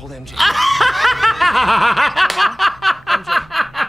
told MJ. MJ,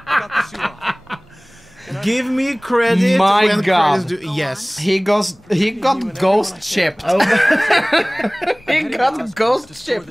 I got the suit off. Give me credit. My when God. credit's. Yes. He goes. He got ghost shipped. he got ghost store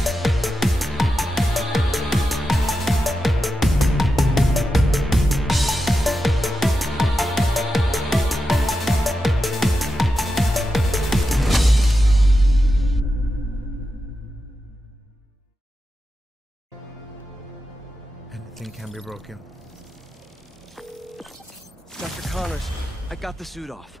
suit off.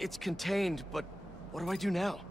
It's contained, but what do I do now?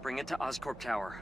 Bring it to Oscorp Tower.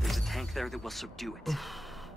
There's a tank there that will subdue it.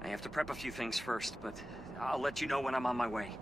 I have to prep a few things first, but I'll let you know when I'm on my way.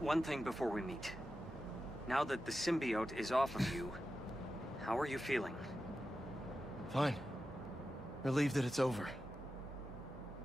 One thing before we meet. Now that the symbiote is off of you, how are you feeling? Fine. Relieved that it's over.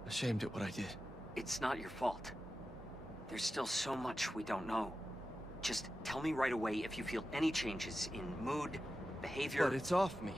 Ashamed at what I did. It's not your fault. There's still so much we don't know. Just tell me right away if you feel any changes in mood, behavior. But it's off me.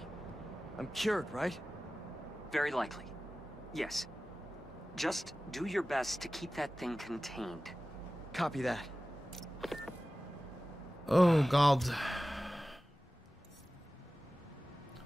I'm cured, right? Very likely. Yes. Just do your best to keep that thing contained. Copy that. Oh God.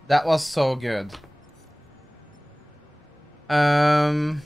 That was so good. Um.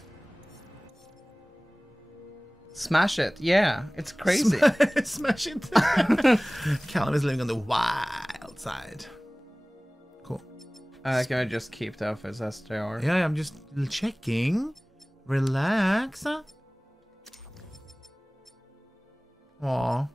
Smash it. Yeah, it's crazy. Smash it. Callum is living on the wild side. Cool. Uh, can I just keep the office as they are? Yeah, I'm just checking. Relax. Aw.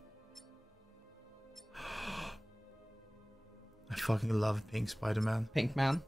I fucking love Pink Spider-Man. Pink Man.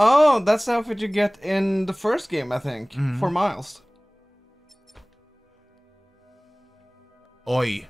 Oh, that's the outfit you get in the first game, I think, Mhm. for Miles. Oi.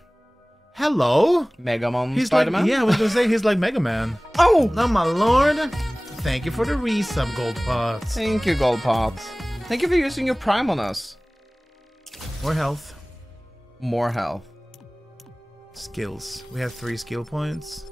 Hello? Mega Man He's Spider-Man. like, yeah, I was gonna say he's like Mega Man. Oh, No, my lord. Thank you for the resub, Gold Pot. thank you, Goldpot. Thank you for using your Prime on us. More health. More health. Skills. We have three skill points.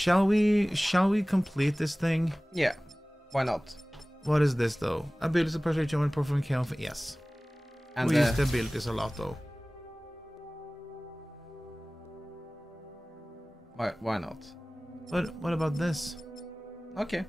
Shall we shall we complete this thing? Yeah, why not? What is this though? Abilities to persuade human performing count. Yes. And we use the uh, abilities a lot though. why, why not? But what about this? Okay.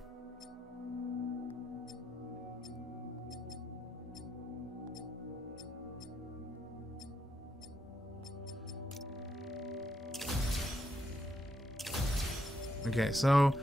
Okay, so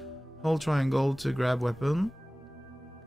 hold triangle to grab weapon.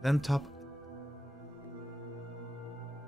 Then top.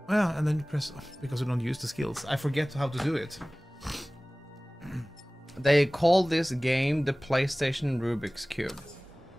Oh, yeah, and then you press because we don't use the skills. I forget how to do it. They call this game the PlayStation Rubik's Cube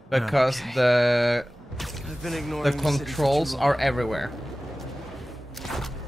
because Okay. the I've been ignoring the the city for too controls are everywhere.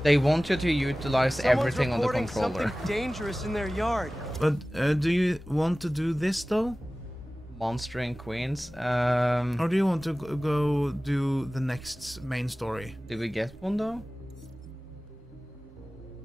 They want you to utilize Someone's everything on the controller. Something dangerous in their yard. But uh, do you want to do this though, Monstering Queens. Um, or do you want to go- go do the next main story? did we get one though?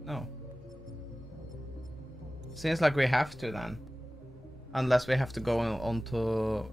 No. Seems like we have to then. Unless we have to go on, on to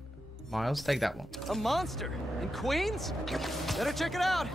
Miles. Take that one. A monster in Queens? Better check it out.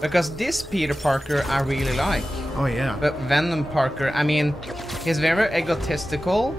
Because this Peter Parker I really like. Oh yeah. But Venom Parker, I mean, he's very egotistical,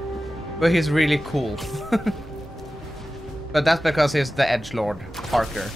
but he's really cool. but that's because he's the Edge Lord Parker.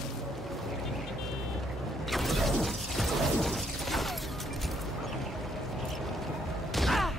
Ah!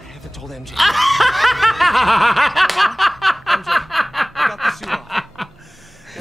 I haven't told MJ. MJ, I got the suit off.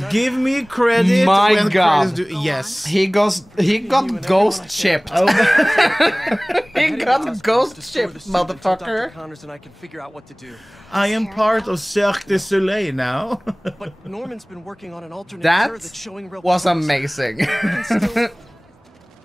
Give me credit. My when God. credit's due. Yes. He goes, he got ghost everyone I shipped. care he got ghost to store shipped, the suit until Dr. motherfucker. Connors and I can figure out what to do. I am part of Cirque du Soleil now. But Norman's been working on an alternate That that's showing real was promise. amazing. We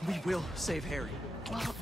we will save Harry. Well,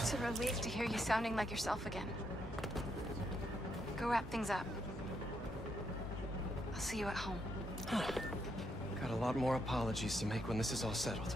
it's a relief to hear you sounding like yourself again. Go wrap things up. I'll see you at home. Got a lot more apologies to make when this is all settled.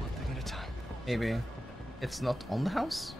One thing at a time. Maybe it's not on the house?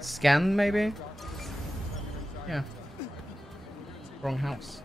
Scan, maybe? Yeah. Wrong house.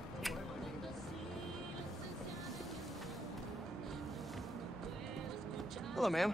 Hello, ma'am.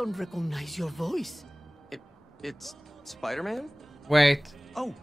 Don't recognize your voice. It, it's Spider-Man? Wait. Oh,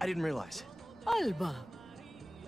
I didn't realize. Alba.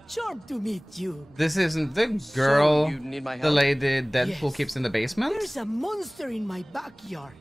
Charmed to meet you. This isn't the girl, So you need my the lady Deadpool Yes. keeps in the basement? There's a monster in my backyard.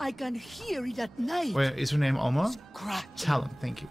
I can hear it at night. Wait, is her name Alma? Scratch. Talon, thank you.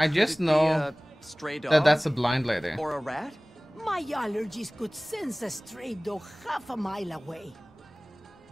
I just it be know a stray dog that that's a blind lady. or a rat. My allergies could sense a stray dog half a mile away.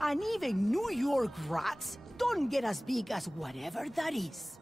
And even New York rats don't get as big as whatever that is.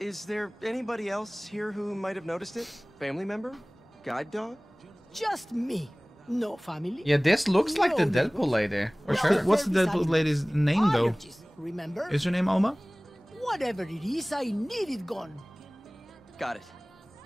Is there anybody else here who might have noticed it? Family member? Guide dog? Just me. No family. Yeah, this looks like the No, Deadpool lady, for No. sure. What's the Deadpool lady's name though? Remember? Is her name Alma? Whatever it is, I need it gone. Got it.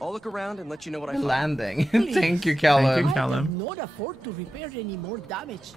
I'll look around and let you know what I find. Landing. Thank you, Callum. Thank Callum. you. I Callum. cannot afford to repair any more damage.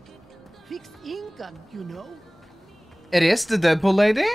Fixed income, you know. It is the Deadpool lady?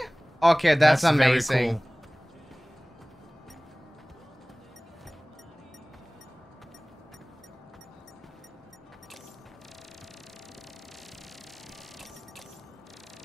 Okay, that's, very amazing. cool.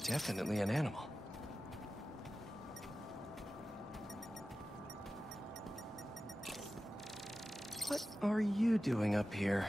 Definitely an animal. What are you doing up here?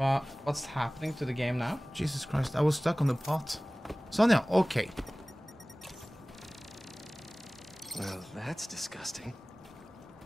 But what's happening to the game now? Jesus Christ, I was stuck on the pot. Sonia, okay. Well, that's disgusting.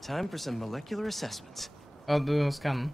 Time for some molecular assessments. Oh, du scan.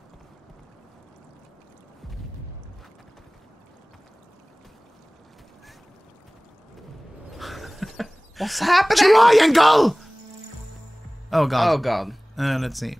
What's happening? Triangle! Oh Oh god. Oh god. Uh, let's see.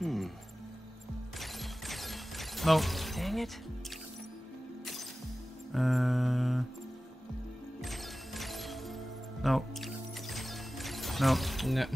Hmm. No. Dang it. Uh. No. No. No.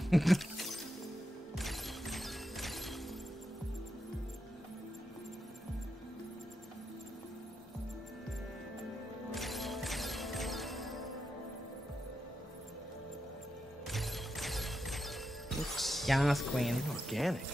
Looks yes, queen. organic.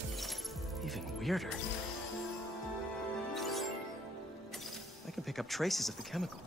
Even weirder. Pick up traces of the chemical.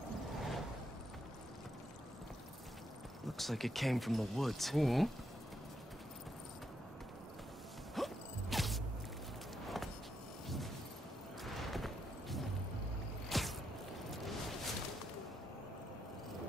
Looks like it came from the woods. Ooh.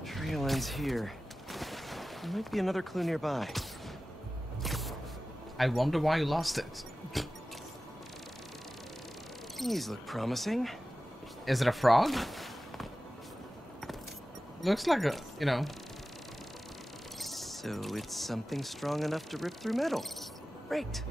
Trail ends here. There might be another clue nearby. I wonder why you lost it. These look promising. Is it a frog? Looks like a, you know. So it's something strong enough to rip through metal. Great.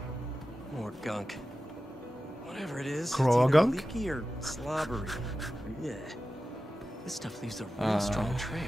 More gunk. Whatever it is, it's either Krogunk? leaky or slobbery. yeah. This stuff leaves a real Uh. strong trail.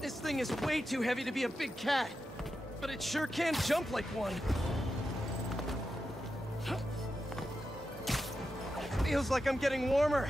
This thing is way too heavy to be a big cat, but it sure can jump like one. Feels like I'm getting warmer.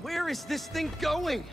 Where is this thing going?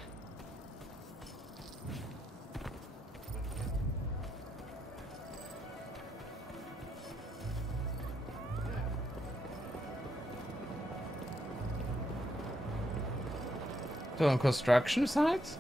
To a construction site?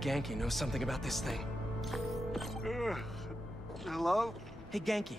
Genki knows something about this thing. Hello? Hey, Genki.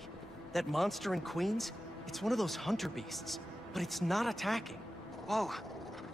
That monster in Queens? It's one of those hunter beasts, but it's not attacking. Whoa,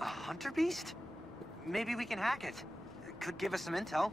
a hunter beast? Maybe we can hack it. It could give us some intel.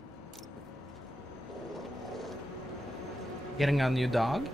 Getting a new dog?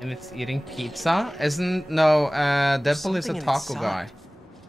And it's eating pizza? Isn't no? Uh, Deadpool is a Something taco guy.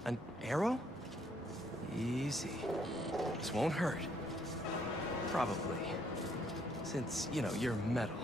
An arrow? Easy. This won't hurt. Probably. Since, you know, you're metal.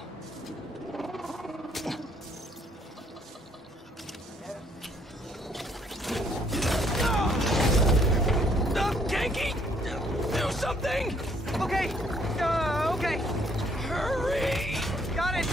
Uh, Genki! Do something! Okay. Uh, okay. Hurry! Got it.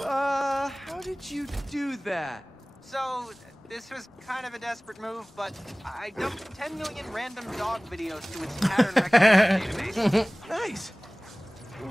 Uh, how did you do that? So, this was kind of a desperate move, but I dumped 10 million random dog videos to its pattern recognition database. Nice!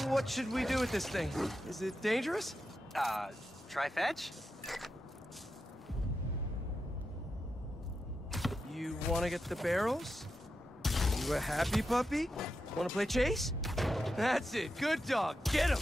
What should we do with this thing? Is it dangerous? Uh, try fetch? You want to get the barrels? You a happy puppy? Want to play chase? That's it. Good dog. Get him.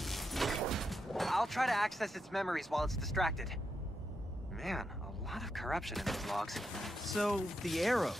I'll try to access its memories while it's distracted. Man, lot of corruption in those logs. So, the arrow.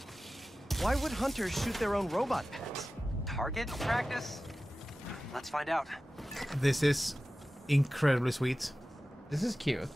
Why would hunters shoot their own robot pets? Target practice? Let's find out. This is incredibly sweet. This is cute.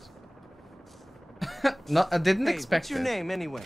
no, I didn't Hey, expect what's your it. name anyway?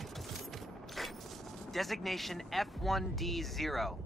Designation F1D0.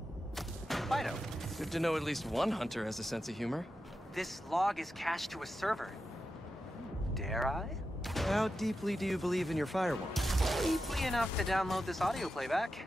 Fido. Good to know at least one hunter has a sense of humor. This log is cached to a server. Dare I? How deeply do you believe in your firewall? Deeply enough to download this audio playback.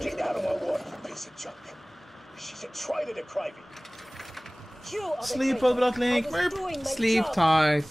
Get out of my water, you piece of junk. She's a traitor to Kraven. You are Sleep, traitor. Old Link. I was doing my Sleep job. tight.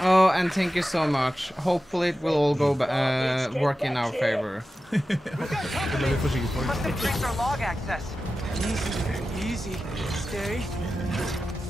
Oh, and thank you so much. Hopefully it will all go uh, work in our favor. Veldig forsiktig på Must have traced our log access. Easy, easy. Stay.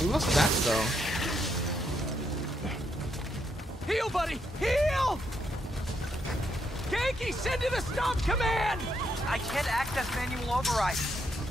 Who was that though? Heel, buddy! Heel! Genki, send in a stop command! I can't access manual override.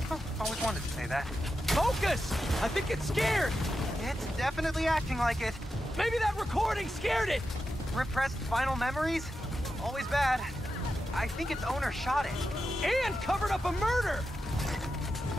Huh, always wanted to say that. Focus! I think it's scared! It's definitely acting like it. Maybe that recording scared it! Repressed final memories? Always bad. I think its owner shot it. And covered up a murder!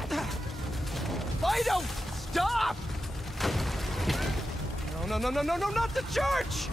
Fido! Stop! No, no, no, no, no, no, not the church!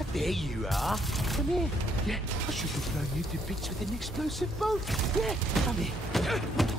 Ah, there you are. Come here. Yeah, I should have blown you to bits with an explosive boat. Yeah, come here.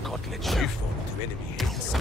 God let you fall into enemy hands.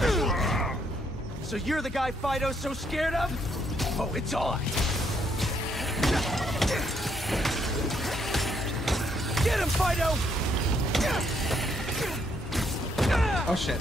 So you're the guy Fido's so scared of? Oh, it's I. Get him, Fido! Oh shit.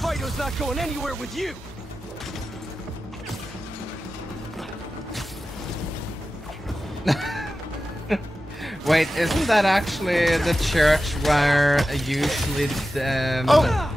Fido's not going anywhere with you! Wait, isn't that actually the church where usually um, Oh!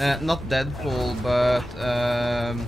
uh, not Deadpool, but um,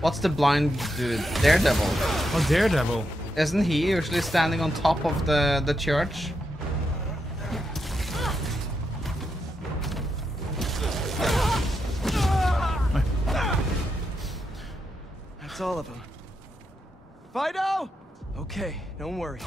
what's the blind dude? Daredevil. Oh, Daredevil. Isn't he usually standing on top of the the church? That's all of them. Fido! Okay, don't worry.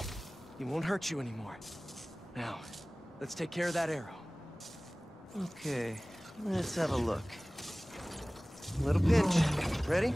He won't hurt you anymore. Now, let's take care of that arrow. Okay, let's have a look. Little pinch. Ready?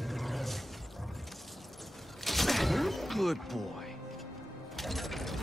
Good boy.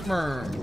Brr.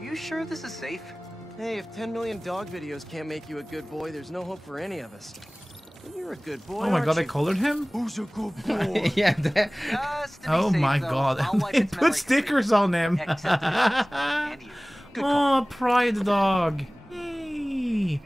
You sure this is safe? Hey, if 10 million dog videos can't make you a good boy, there's no hope for any of us. You're a good boy, Oh my aren't god, I you? colored him? Who's a good boy? yeah, that, Just to be Oh safe, my though, god. I'll They put stickers on him. complete. Except for yours and you. Good call. Oh, Pride Dog. Yay.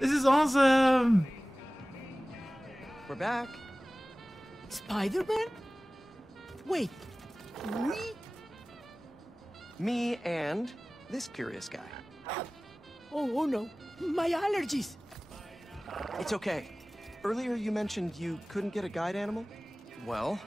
This is awesome. We're back. Spider-Man? Wait, we? Me and this curious guy. Oh, oh no, my allergies. It's okay. Earlier you mentioned you couldn't get a guide animal? Well,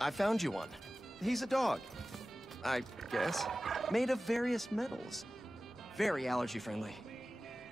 I found you one. He's a dog. I guess. Made of various metals. Very allergy friendly.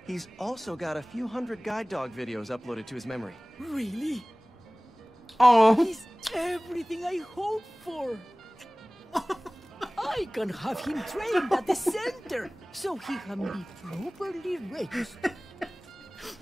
He's also got a few hundred guide dog videos uploaded to his memory. Really? Oh, He's everything I hoped for. I can have him trained at the center, so he can be properly raised.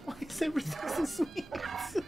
Why is everything so sweet?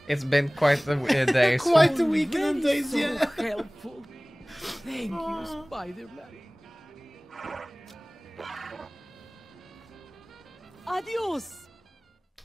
it's been quite a uh, day. so- Quite the weekend Very days, so yeah. helpful. Thank you, Spider-Man. Adios.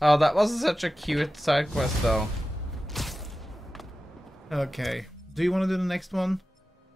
Oh, that was such a cute side quest, though. Okay. Do you want to do the next one?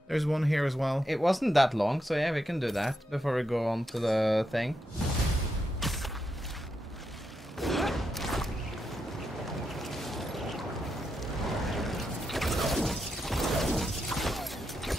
There's one here as well. It wasn't that long, so yeah, we can do that before we go on to the thing.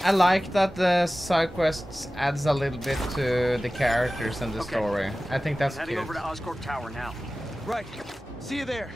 I like that the side quests adds a little bit to the characters and the Okay. story. I think that's Heading cute. over to Oscorp Tower now. Right. See you there.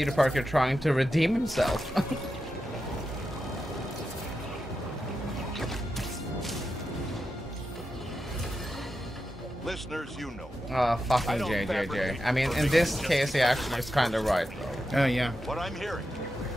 Peter Parker trying to redeem himself. Listeners, you know. Ah, fucking JJJ. I mean, in this case, he actually is kind of right. Oh, yeah. What I'm hearing,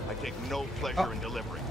I take no pleasure in delivering.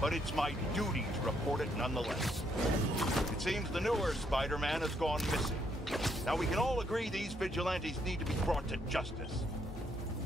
But it's my duty to report it nonetheless. It seems the newer Spider-Man has gone missing. Now we can all agree these vigilantes need to be brought to justice.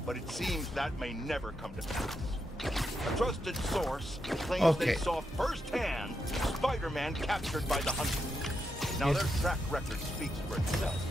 But it seems that may never come to pass. A trusted source claims Okay. they saw firsthand Spider-Man captured by the Hunters. Now their track record speaks for itself.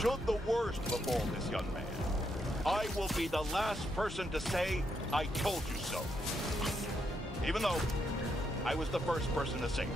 Should the worst befall this young man, I will be the last person to say, I told you so. Even though I was the first person to say it.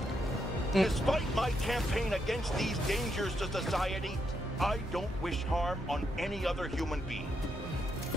Hmm. Despite my campaign against these dangers to society, I don't wish harm on any other human being.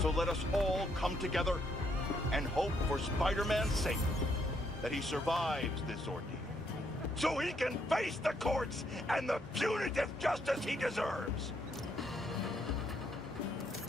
So let us all come together and hope for Spider-Man's sake that he survives this ordeal. So he can face the courts and the punitive justice he deserves.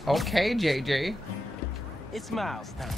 Okay, JJ. It's Miles time.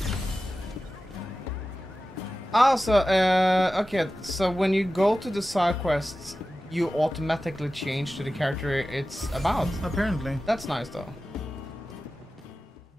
Also, uh, okay, so when you go to the side quests, you automatically change to the character it's about. Apparently. That's nice, though.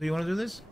Do you want to do this?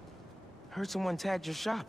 Heard someone tagged your shop.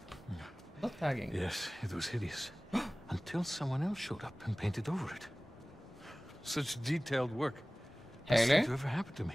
Not tagging. Yes, it was hideous. Until someone else showed up and painted over it. Such detailed work. Nothing Hailey? to ever happen to me.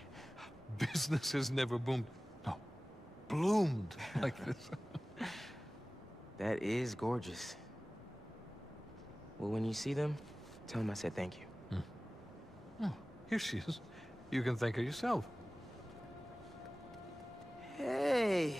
Business has never boomed. No, bloomed like this. That is gorgeous. Well, when you see them, tell them I said thank you. Hmm. Oh, here she is. You can thank her yourself. Hey,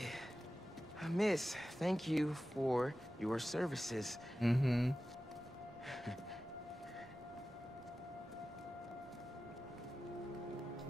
Miss, thank you for your services. Mm-hmm.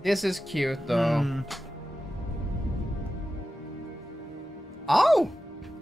This is cute, though. Hmm. Oh!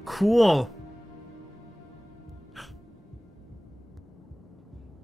Cool.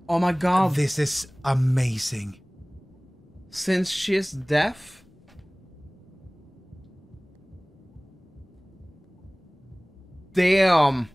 Oh my god. This is amazing. Since she's deaf... Damn.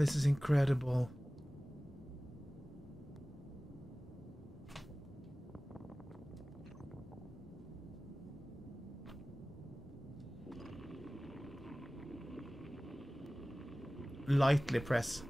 This is incredible. Lightly press.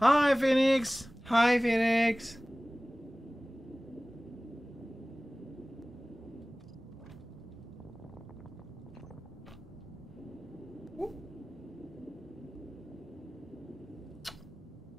Hi, Phoenix. Hi, Phoenix.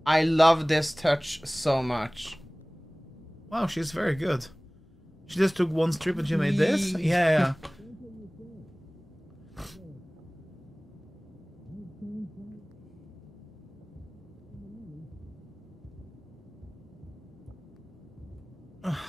I love this touch so much. Wow, she's very good. She just took one strip and she made this? Yeah, yeah.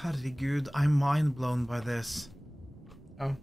herregud, I'm mind blown by this. Oh.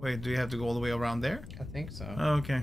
Wait, do you have to go all the way around there? I think so. Oh, okay.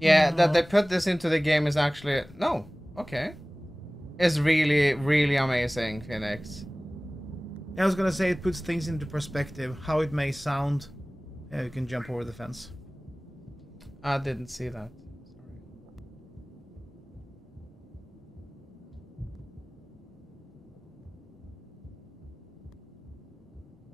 Yeah, that they put this into the game is actually no. Okay, it's really really amazing, Phoenix. Yeah, I was gonna say it puts things into perspective, how it may sound. Yeah, you can jump over the fence. I didn't see that.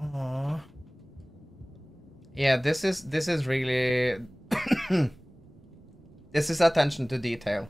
Aww. Yeah, this is this is really this is attention to detail.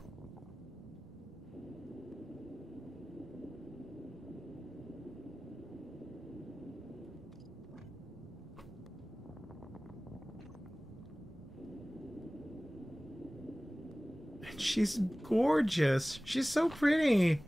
She's gorgeous. She's so pretty.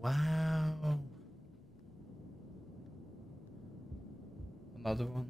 Wow. Another one.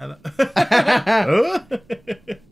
I don't- Oh.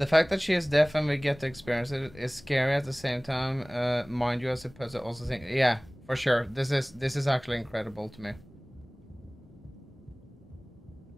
The fact that she is deaf and we get to experience it is scary at the same time. Uh, mind you, I suppose I also think, yeah, for sure. This is this is actually incredible to me.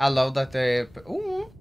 I love that they. Ooh.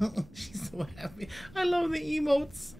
She's so happy. I love the emotes.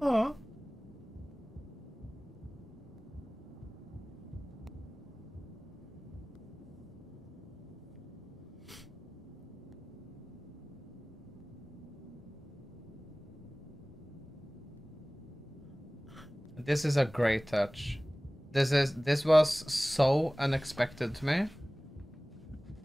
Aw. This is a great touch. This is this was so unexpected to me.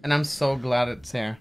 And I'm so glad it's here.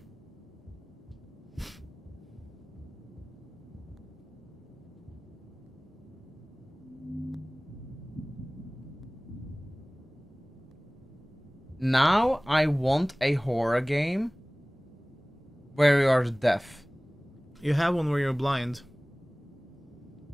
Now I want a horror game where you are deaf. You have one where you're blind.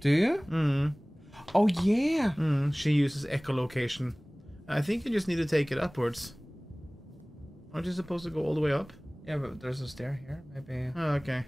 Do you? Mm. Oh yeah. Mm. She uses echolocation. I think you just need to take it upwards. Aren't you supposed to go all the way up? Yeah, but there's a stair here. Maybe. Oh, okay.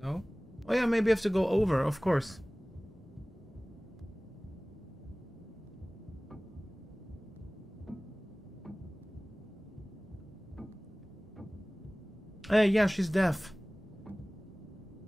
No? Oh yeah, maybe you have to go over, of course. Uh, yeah, she's deaf.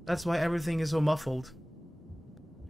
That's why everything is so muffled.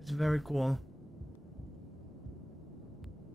It's very cool.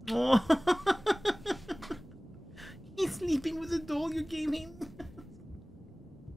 Oh, he's sleeping with the doll you gave him.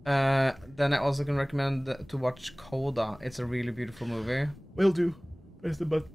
Uh, then I also can recommend to watch Coda. It's a really beautiful movie. Will do. Where's the button?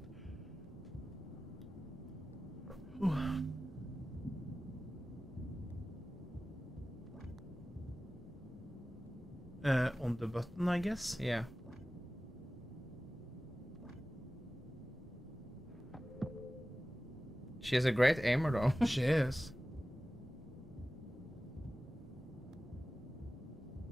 Uh, on the button, I guess. Yeah. She is a great aimer, though. She is.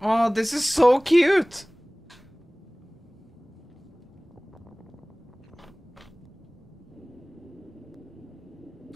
Oh, this is so cute.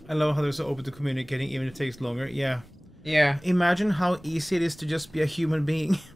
I love how they're so open to communicating, even if it takes longer. Yeah. Yeah. Imagine how easy it is to just be a human being.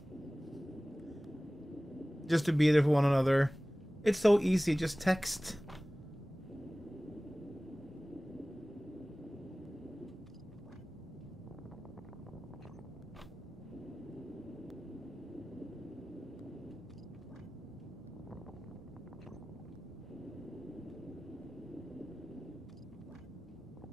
just to be there for one another. It's so easy, just text.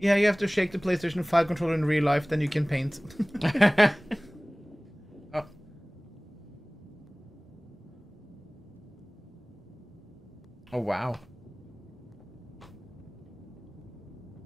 Yeah, you have to shake the PlayStation 5 controller in real life, then you can paint. oh. Oh, wow.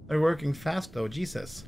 They're working fast though, Jesus.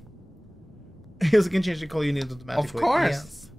You also can change the color unit automatically. Of course. Yes.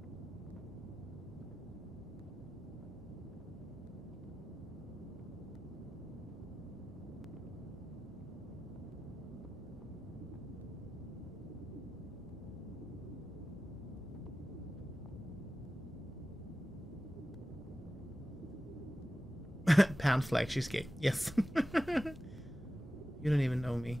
Flag, she's gay. Yes. you don't even know me.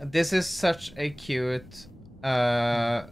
This is such a cute uh,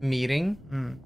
meeting. Mm.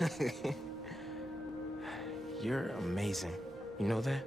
You're amazing. You know that?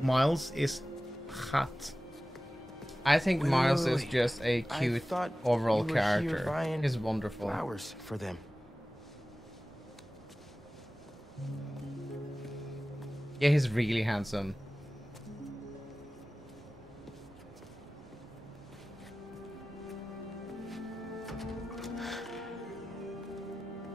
Miles is hot. I think Wait, Miles wait, is wait. just a cute overall you were here character. He's wonderful. Flowers for them. Yeah, he's really handsome.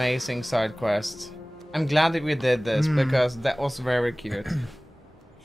Amazing side quest. I'm glad that we did this Hmm. because that was very cute.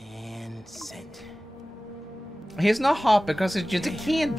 And sent. He's not hot because he's just a kid.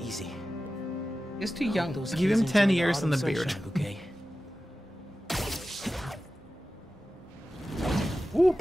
Easy. He's too young. Those Give him 10 years and the autumn beard. sunshine bouquet. Ooh.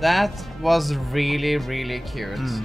That was really, really cute. Hmm.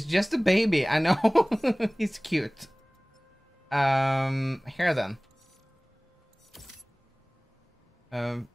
He's just a baby, I know. He's cute. Um, here then. Um,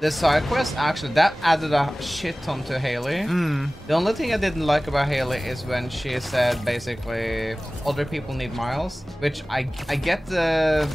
the side quest actually that added a shit ton to Hailey. Mm. The only thing I didn't like about Hailey is when she said basically other people need miles, which I I get the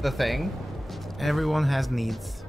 the thing, Everyone has needs.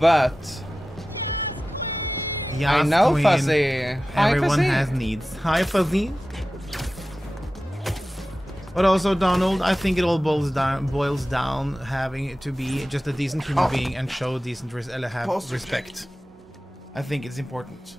but Yes, I know queen. Fuzzy. Hi, Everyone Fuzzy. has needs. Hi, Fuzzy. But also, Donald, I think it all boils down boils down having to be just a decent human Oh. being and show decent res- uh, have Poster respect. I think it's important.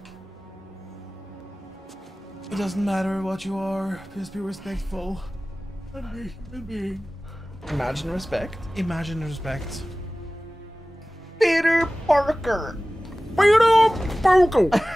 It doesn't matter what you are, just be respectful. And be a human being. Imagine respect. Imagine respect. Peter Parker. Peter Parker.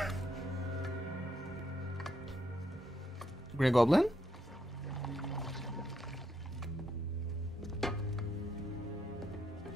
Green Goblin.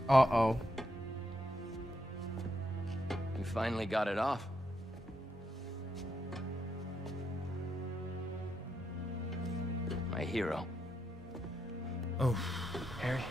Uh oh. You finally got it off. My hero. Oh. Harry.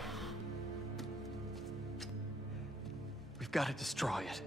We've got to destroy it.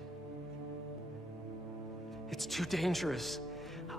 It's too dangerous.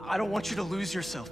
I don't want you to lose yourself.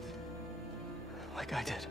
Like I did.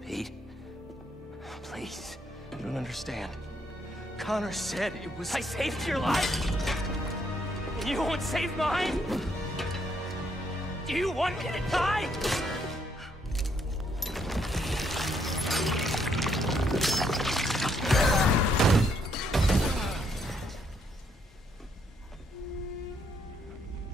Pete. Please. You don't understand. Connor said it was... I saved your life? And you won't save mine? Do you want me to die?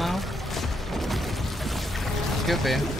Now. Could be.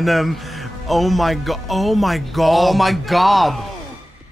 Love Venom. Um, oh my god. Oh my god. Oh my god.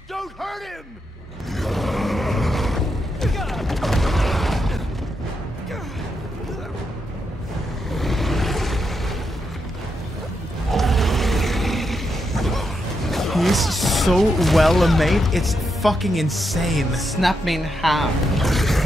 Don't hurt him! He's so well made. It's fucking insane. Snap me in half.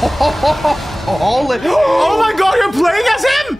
Holy. Oh my god, you're playing as him!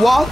What?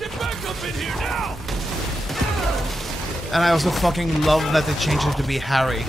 Get back up in here now! And I also fucking love that they changed it to be Harry.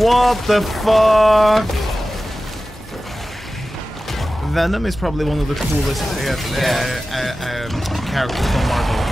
What the fuck? Venom is probably one of the coolest uh, uh, uh, um, characters from Marvel.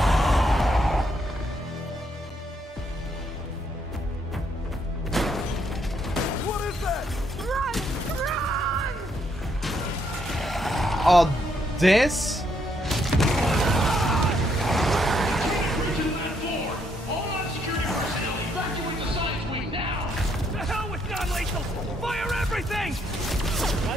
Oh, this?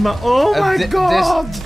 Oh, ma- Oh my this- god!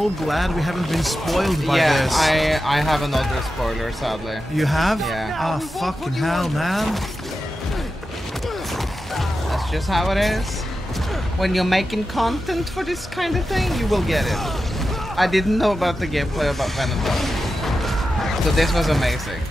So glad we haven't been spoiled by yeah, this. I I have another spoiler, sadly. You have? Yeah. Ah, fucking hell, man. That's just how it is. When you're making content for this kind of thing, you will get it. I didn't know about the gameplay about Venom. So this was amazing.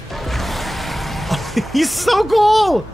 He's so cool!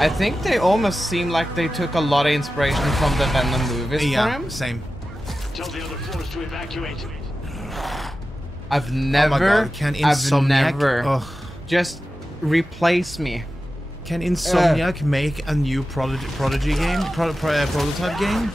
I think they almost seem like they took a lot of inspiration from the Venom movies for Yeah, him. same. Tell the other floors to evacuate. I've never, oh my god, can I've never, Ugh. just replace me. Can Insomniac make a new Prodigy, Prodigy game? Pro, pro, uh, prototype game?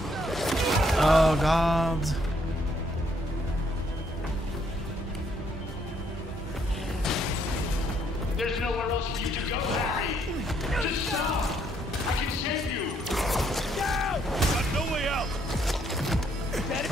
Oh god. There's nowhere else for you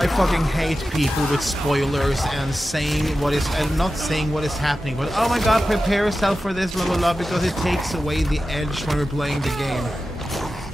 I fucking hate people with spoilers and saying what is and not saying what is happening, but oh my god, prepare yourself for this, blah blah blah, because it takes away the edge when we're playing the game.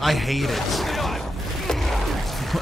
I hate it.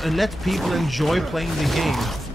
Let people enjoy playing the game.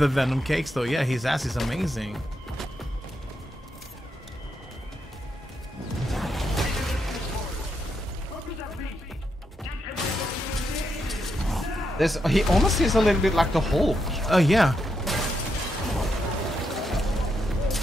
The Venom cakes though, yeah, his ass is amazing. This he almost is a little bit like the Hulk. Oh yeah.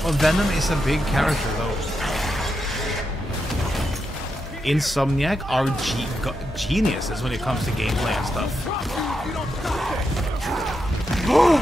Well, Venom is a big character, though. Insomniac are ge- geniuses when it comes to gameplay and stuff.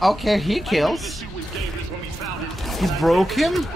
Okay, he kills. He broke him?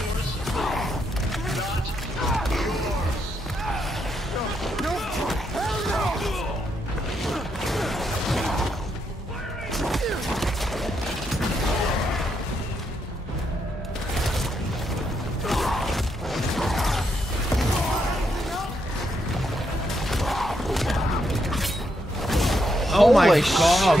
my god.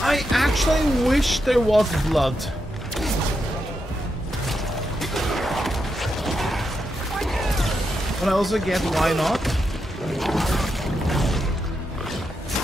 I actually wish there was blood. But I also get why not.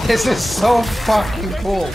This is so fucking cool.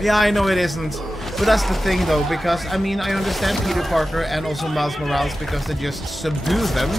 Yeah, I know it isn't. But that's the thing though, because I mean I understand Peter Parker and also Miles Morales because they just subdue them.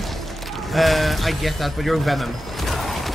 Uh, I get that, but you're Venom.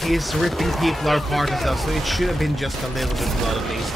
He's ripping people apart and stuff, so it should have been just a little bit blood at least.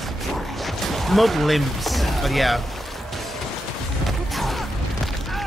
Not limbs, but yeah.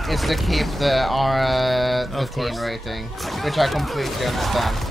It's to keep the R uh, the teen rating, which I completely understand.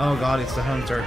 Oh god, it's the hunter.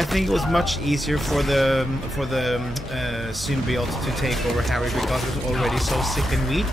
I think it was much easier for the for the um, uh, symbiote to take over Harry because he was already so sick and weak,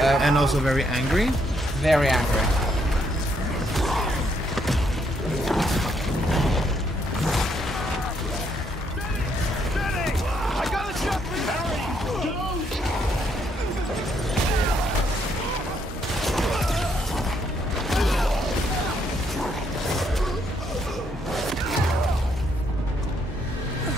Uh, and also very angry. Very angry.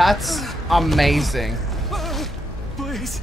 That's amazing. Please.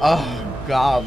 Oh god.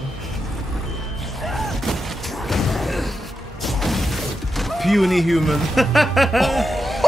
Puny human.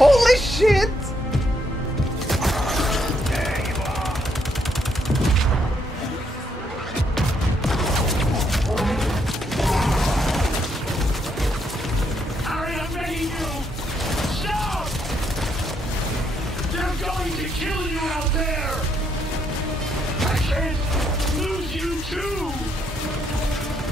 Holy shit!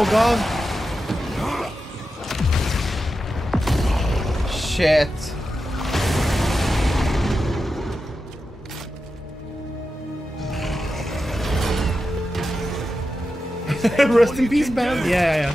Oh god. Shit. Rest in peace, man. Yeah, yeah.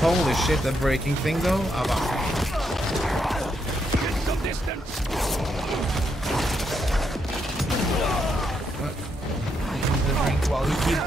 Holy shit, that breaking thing though. Ah,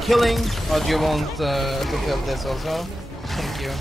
killing. Oh, do you want uh, to kill this also? Thank you.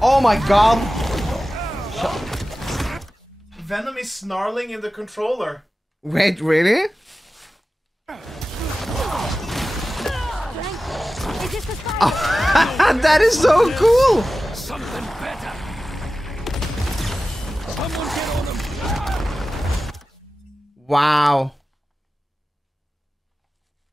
Oh my god! Venom is snarling in the controller. Wait, really? This is fine. that is so cool! Something better. Someone get on him. Wow.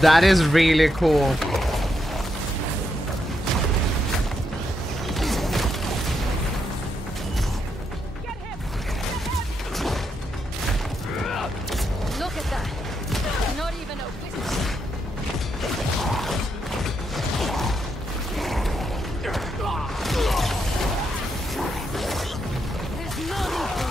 That is really cool.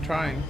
I'm trying.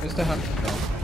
Where's the hunter?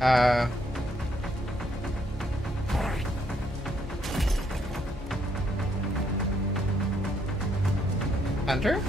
Uh. Hunter?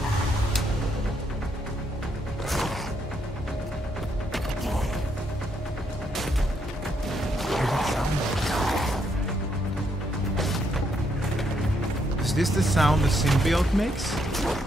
Is this the sound the symbiote makes?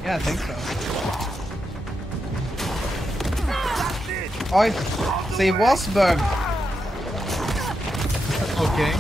Yeah, I think so. Oi! See, was bug. Okay.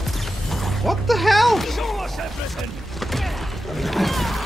What the hell? Show us everything.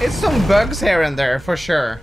It's some bugs here and there, for sure.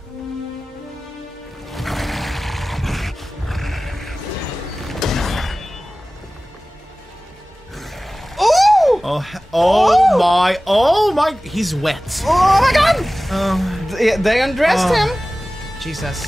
Ooh! Oh, he- oh, my, oh my, he's wet. Oh my god! Oh, They, they undressed Oh. him? Jesus.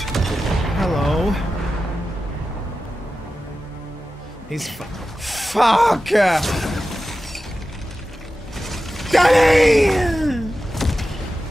Hello. He's. Fu- Fuck! Danny!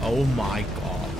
oh my god.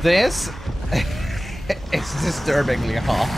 This is disturbingly hot.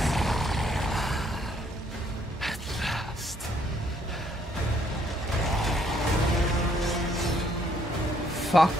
Fuck.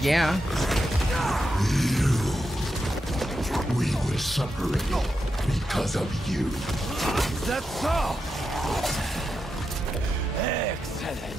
Yeah. We were separated because of you. That's all. Excellent.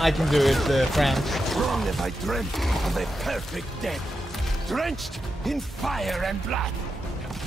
I can do it, uh, Frank. Long have I dreamt of a perfect death, drenched in fire and blood.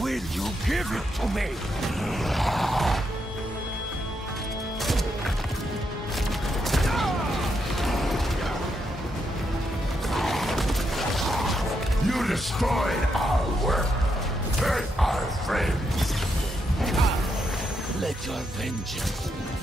Will you give it to me?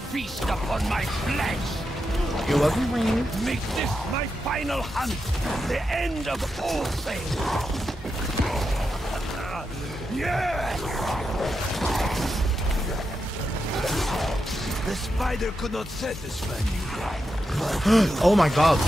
Feast upon my flesh. You're welcome, Rain. Make this my final hunt, the end of all things. Yes! The spider could not satisfy me. oh my god.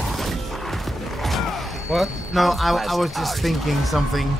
What? No, I, I was just thinking something.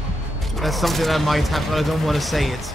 That's something that might happen. I don't want to say it.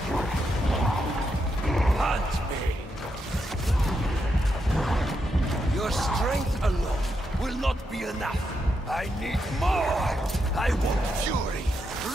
Enough. I need more. I want fury,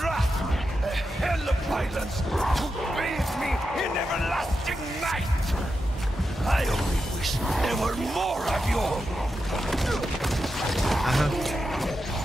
wrath, a hell of violence to bathe me in everlasting night. I only wish there were more of you. Uh-huh.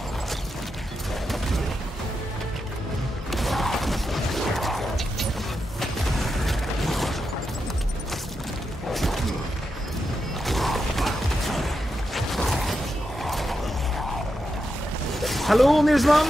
Hello, Nilsman.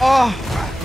Oh,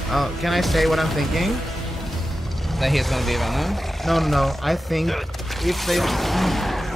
Uh, can I say what I'm thinking? That he's gonna be Venom? No, no, no. I think if they...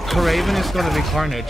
Kraven is gonna be Carnage.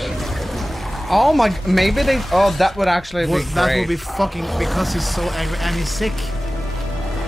Oh my, maybe they, oh that would actually Well, be that great. would be fucking... Because he's so angry and he's sick.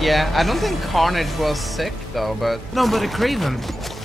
Yeah, I don't think Carnage was sick though, but No, but a Kraven.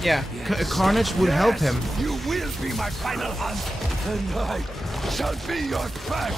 yeah. C- Carnage would help him. You will be my final hunt, and I shall be your friend.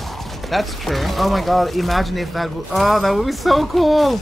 That's true. Oh my god, imagine if that would... Oh, ah, that would be so cool!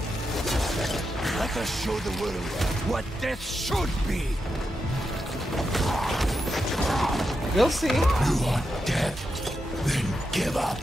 Let us show the world what death should be. We'll see. You want death? Then give up.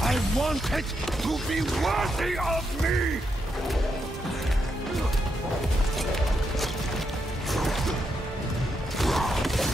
I want it to be worthy of me.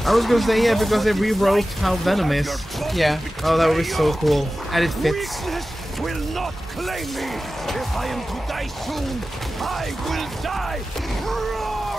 I was gonna say yeah, because they rewrote how Venom is. Yeah. Oh, that would be so cool. And it fits. Weakness will not claim me. If I am to die soon, I will die roaring.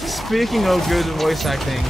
Speaking of good voice acting,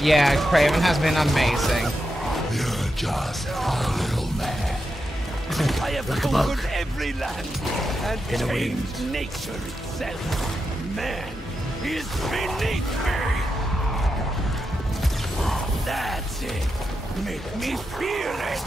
Yeah, Kraven has been amazing. You're just a little man. I have conquered every land and tamed nature itself. Man is beneath me. That's it. Make me feel it.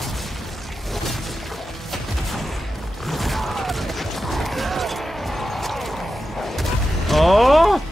Oh!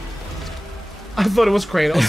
I thought it was Kratos.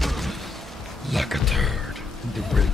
Like a turd in the river.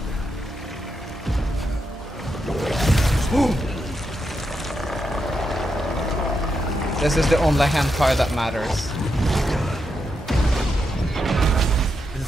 This is the only hentai that matters.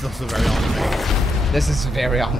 Is also very anime. This is very on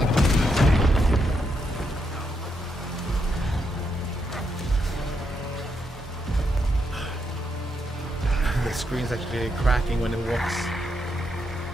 The screen's actually cracking when it walks.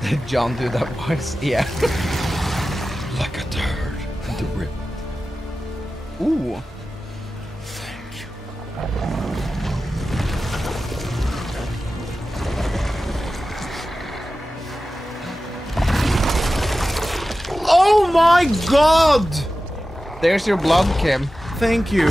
Did John do that voice? Yeah. Like a turd in the river. Ooh. God! There's your blood, Kim. Thank you.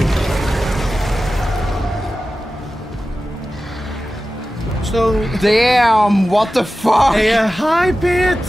So, Damn, what the fuck? a uh, high bit.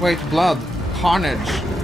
Wait, blood. Carnage.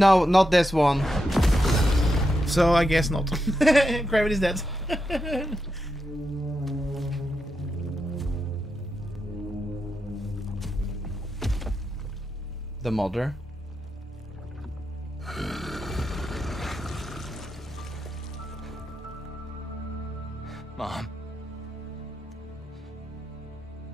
No, not this one. So I guess not. Kraven is dead. The mother.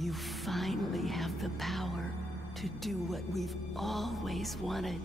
You finally have the power to do what we've always wanted.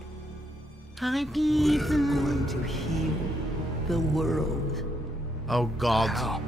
Hi, We're going to heal the world. Oh god.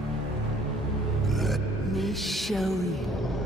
Let me show you.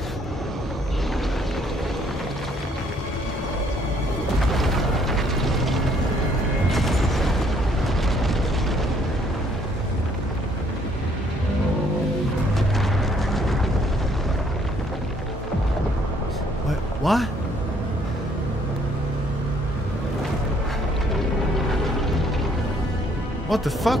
What the fuck?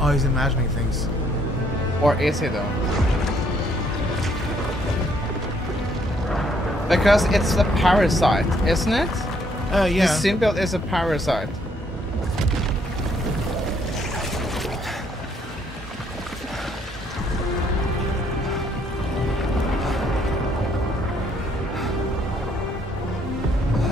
Oh, he's imagining things. Or is he though? Because it's a parasite, isn't it? Uh, The yeah. symbiote is a parasite.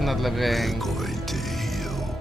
It's definitely being. Going to heal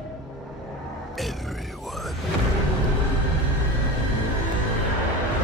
everyone.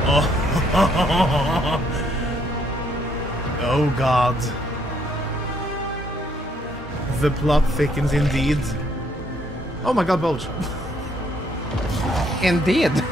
Oh. oh god. The plot thickens indeed. Oh my god, Bulge. Indeed.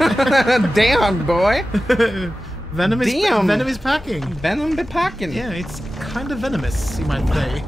Damn, boy. Venom is Damn. Venom is packing. Venom be packing. Yeah, it's kind of venomous, you might say.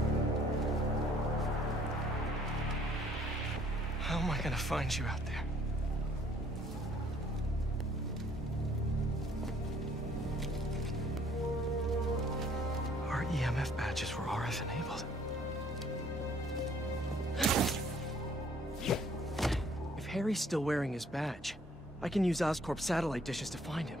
Still wearing his badge, I can use Oscorp satellite dishes to find him.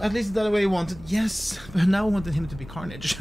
At least that's the way he wanted. Yes, but now I wanted him to be Carnage.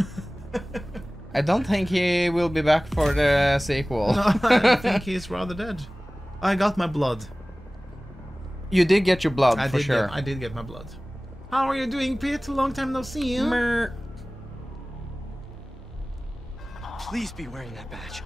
I don't think he will be back for the sequel. no, I think he's rather dead. I got my blood. You did get your blood I for did sure. Get, I did get my blood. How are you doing, Pete? Long time no see. Huh? Mer- Please be wearing that badge.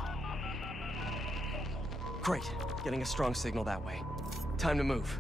Great. Getting a strong signal that way. Time to move.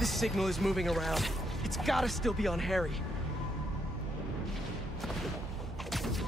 This signal is moving around. It's gotta still be on Harry.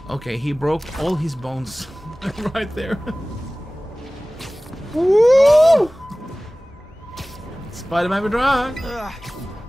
Okay, he broke all his bones right there. Woo! Spider-Man with drunk. Ugh,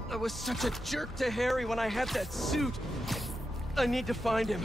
I was such a jerk to Harry when I had that suit. I need to find him,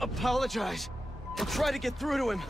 apologize, and try to get through to him.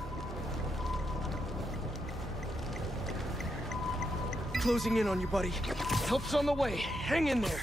Closing in on you, buddy. Help's on the way. Hang in there.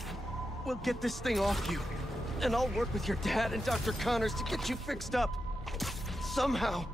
We'll get this thing off you. And I'll work with your dad and Dr. Connors to get you fixed up. Somehow.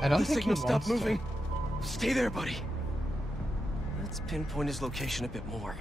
I don't the think he signal stopped wants to. Stay there, buddy. Let's pinpoint his location a bit more.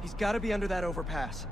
He's got to be under that overpass.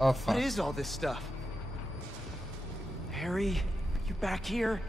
Oh fuck. What is all this stuff? Harry, you back here?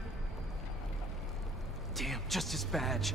Damn, just his badge.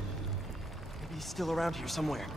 Maybe he's still around here somewhere.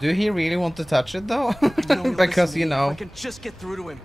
Do he really want to touch it though? Because you know. I can just get through to him.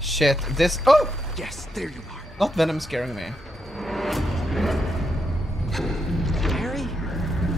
Shit. This. Oh! Yes, there you are. Not Venom scaring me. Harry,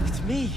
it's me.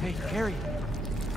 Hey, Harry,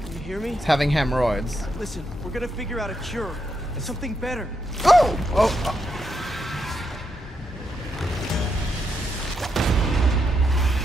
can you hear me? It's having hemorrhoids. Listen, we're gonna figure out a cure. Something better. Oh! Oh! oh.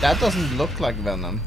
That doesn't look like Venom.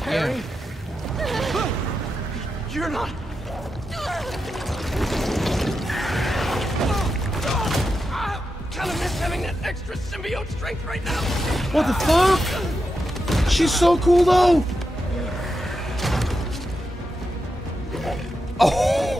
Harry? You're not. Kind of miss having that extra symbiote strength right now. What the fuck? She's so cool though.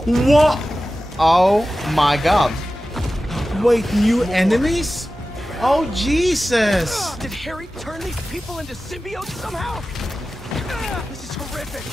What? Oh my god. Wait, new enemies? Oh Jesus! Ah, did Harry turn these people into symbiotes somehow? Ah, this is horrific.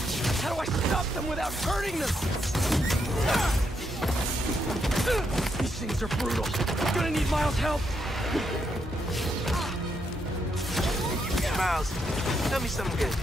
How do I stop them without hurting them? Ah, these things are brutal. I'm gonna need Miles' help. Miles, tell me something good.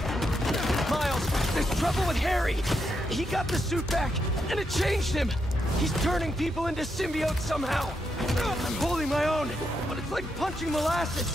Miles, there's trouble with Harry. He got the suit back, and it changed him. He's turning people into symbiotes somehow. I'm holding my own, but it's like punching molasses.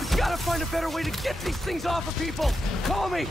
We've got to find a better way to get these things off of people. Call me.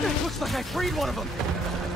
It looks like I freed one of them.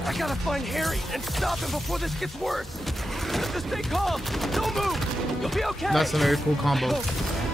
I gotta find Harry and stop him before this gets worse. Just stay calm. Don't move. You'll be okay. That's a very cool combo. Oh.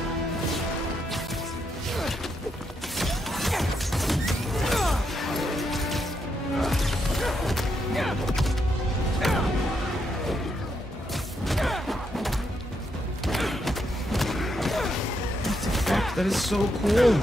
That is so cool.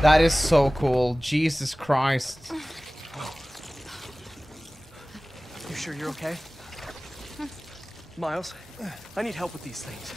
That is so cool. Jesus Christ. You sure you're okay? Miles, I need help with these things.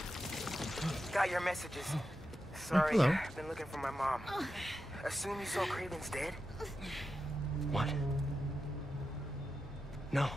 Got your messages. Sorry, hello. I've been looking for my mom. Assume you saw Kraven's dead? What? No.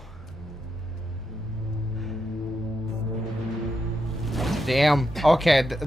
Damn. Okay, th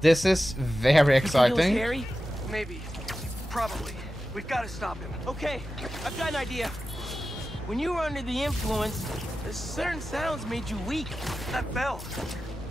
this is very exciting. Harry? Maybe. Probably. We've got to stop him. Okay, I've got an idea. When you were under the influence, certain sounds made you weak. That bell.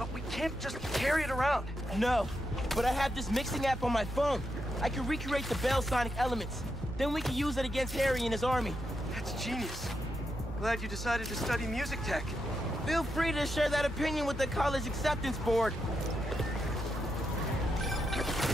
But we can't just carry it around. No, but I have this mixing app on my phone. I can recreate the bell sonic elements. Then we can use it against Harry and his army. That's genius. Glad you decided to study music tech. Feel free to share that opinion with the college acceptance board.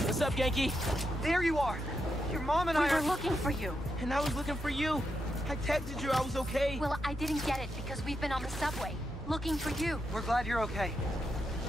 What's up, Ganke? There you are. Your mom and We I were are... looking for you. And I was looking for you. I texted you I was okay. Well, I didn't get it because we've been on the subway, looking for you. We're glad you're okay.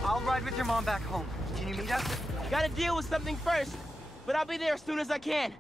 I'll ride with your mom back home. Can you meet us? Gotta deal with something first, but I'll be there as soon as I can.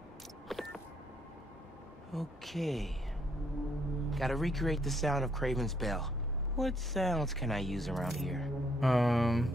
Okay. Gotta recreate the sound of Kraven's bell. What sounds can I use around here? Um.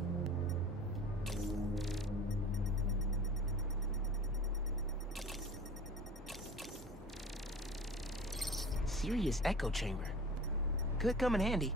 Serious echo chamber. Could come in handy.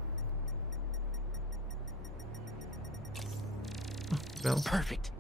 Bell. Perfect.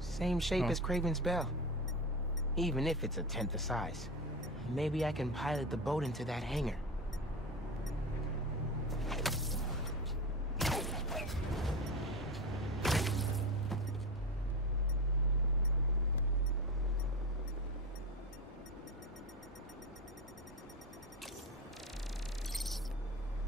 Same shape Oh. as Kraven's bell. Even if it's a tenth the size. Maybe I can pilot the boat into that hangar.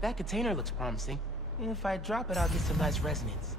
That container looks promising. If I drop it, I'll get some nice resonance.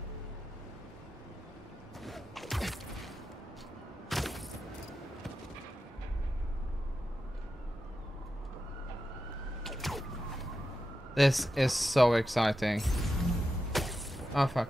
This is so exciting. Oh fuck.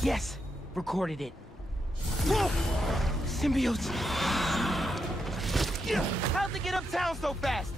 Yes! Recorded it. Whoa! Symbiotes! How'd they get uptown so fast?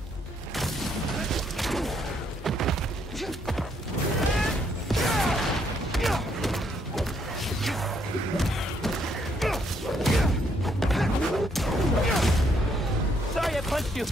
Punched you.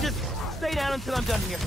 Just stay down until I'm done here.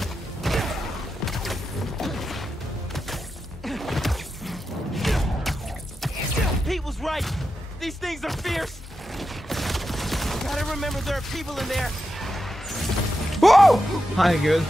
Pete was right. These things are fierce. Gotta remember there are people in there. Whoa! Hi, good.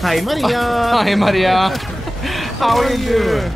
Hi, Maria. Hi, Maria. How are you?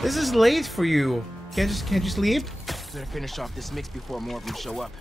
This is late for you. Can't just can't you sleep? Better finish off this mix before more of them show up.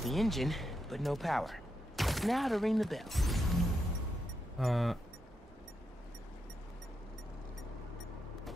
There's the engine, but no power. Now to ring the bell. Uh,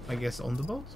I guess on the boat.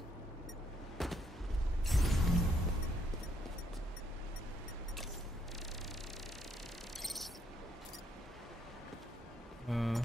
Uh.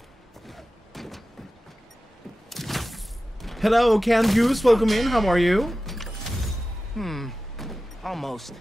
Hello, Can Goose. Welcome in. How are you? Hmm. Almost.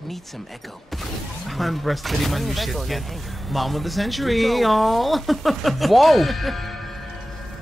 Need some echo. I'm breastfeeding my new shit on kid. Mom of the century, Here we go. y'all. Whoa!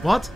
what?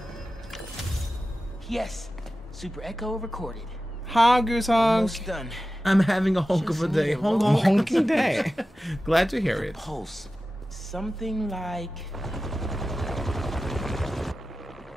Yes. Super echo recorded. Hi, Goose Honk. Almost done. I'm having a honk of a day. Honk honk. Honking day. Glad to hear it. Pulse. Something like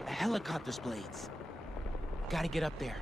a helicopter's blades. Gotta get up there.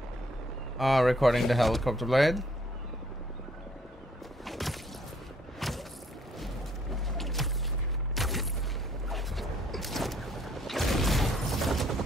Uh, recording the helicopter blade.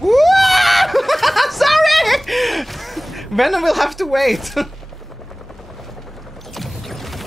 Sorry! Venom will have to wait.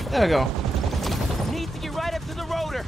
there we go. Need to get right up to the rotor.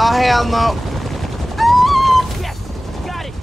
Oh, hell no. Yes, got it.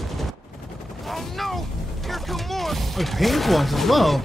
Oh no! Here come more. Oh, pink ones as well.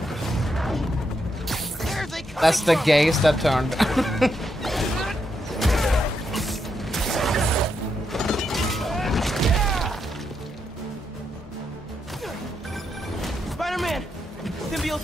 Where are they coming That's the from? gaze that turned.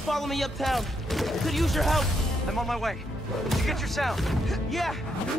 follow me uptown. Could use your help. I'm on my way. Did you get your sound? Yeah.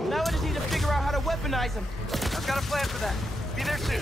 Now I just need to figure out how to weaponize them. I've got a plan for that. Be there soon.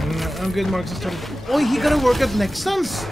Mm, I'm good, Marcus. Started. Oh, he gotta work at Nexans.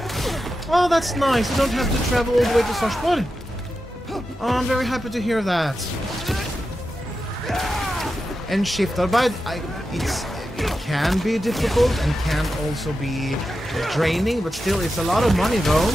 Oh, that's nice. You don't have to travel all the way to Sarpsborg. Oh, I'm very happy to hear that. And skiftarbeit, I, it's, it can be difficult and can also be draining, but still, it's a lot of money though.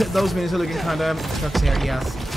Those minis are looking kinda stuck here, yes.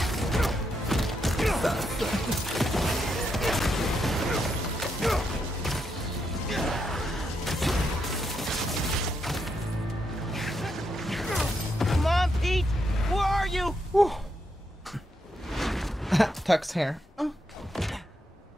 Tuck's hair. Oh.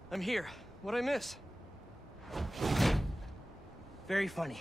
I'm here. What'd I miss? Very funny.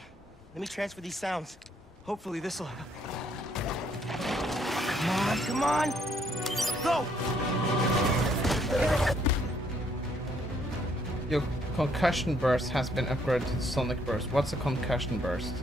Let me transfer these sounds. Hopefully this'll help. Come on, come on. Go. Your concussion burst has been upgraded to sonic burst. What's a concussion burst?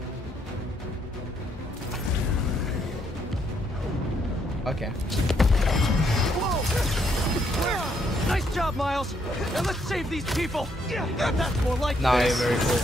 Okay. Job, Miles. Now let's save these people. That's more like Nice. very cool.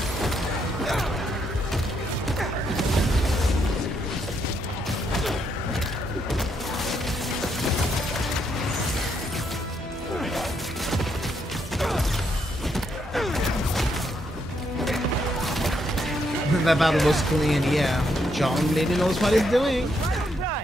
that battle was clean, yeah. John Lady knows what he's doing.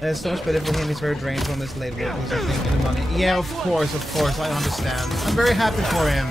Uh, so much better for him, he's very drained from his late work, I think, in the money. Yeah, of course, of course, I understand. I'm very happy for him.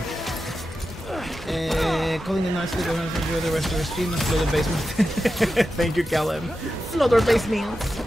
Uh, calling a nice little hands enjoy the rest of your stream and flood the basement. Thank you, Callum. Flood our basements.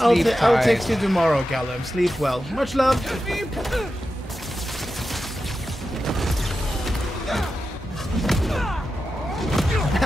I'll, Sleep ta- I'll text you tomorrow, Callum. Sleep well. Much love.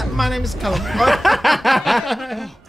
My name is Callum.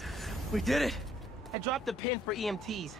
We did it. I dropped a pin for EMTs.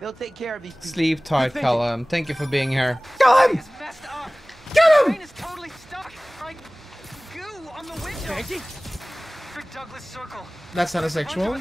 They'll take care of these people. Sleep tight, Callum. Thank you for being here. Callum! Messed up. Get him! Train is totally stuck. Like goo on the window. For Douglass Circle. That sounded sexual.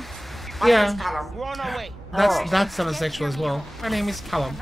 Yeah, We're on our that's that sounded sexual as well. My name is Callum.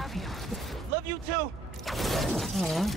Love you too. Aw.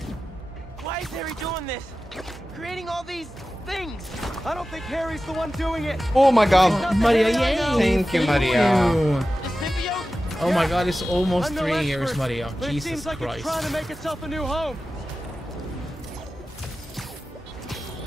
Why is Harry doing this? Creating all these things. I don't think Harry's the one doing it. Oh my god. Maria, yay! Thank you, Maria. you. The symbiote. Oh my god, it's almost I'm three years, expert, Maria. But it seems like it's Christ. trying to make itself a new home.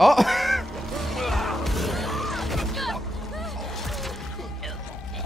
Oh!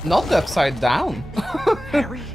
Not the upside down. Harry?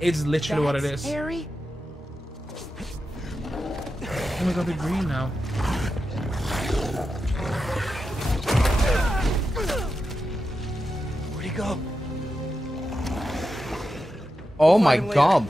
It's literally what it is. Harry. Oh my god, they're green now. Where'd he go? Oh my Find later. god.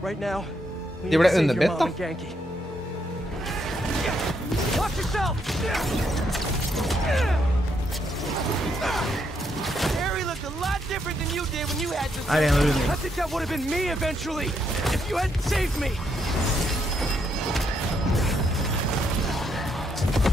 Right now, we Det need ble to save your underbitt, mom da. and Ganke. Watch yourself! You did when you had this. I didn't really. I think that would have been me eventually, if you hadn't saved me.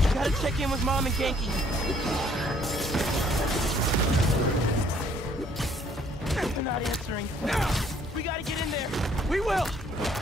You Gotta check in with Mom and Ganke. They're not answering. We gotta get in there. We will,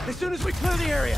as soon as we clear the area.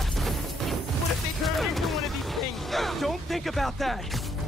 What if they turn into one of these things? Don't think about that.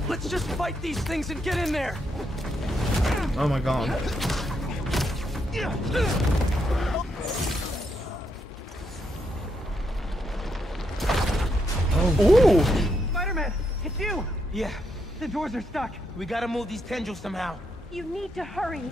Let's just fight these things and get in there. Oh my god. Ooh! Spider-Man, it's you. Yeah, the doors are stuck. We gotta move these tendrils somehow. You need to hurry.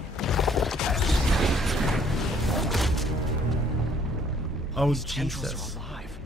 Oh Tendrils Jesus. are alive.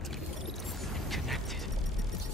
Connected.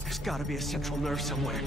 There's gotta be a central nerve somewhere.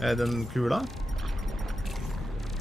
Eh, den kula?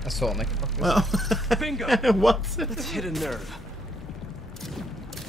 A Sonic, faktisk. Well, Bingo! what? Let's hit a nerve.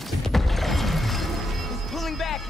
It's pulling back.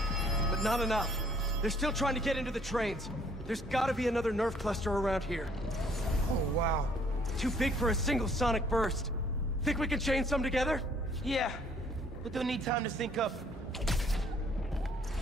But not enough. They're still trying to get into the trains. There's gotta be another nerve cluster around here. Oh, wow. Too big for a single sonic burst. Think we can chain some together? Yeah, but they'll need time to sync up.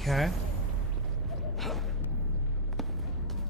Okay.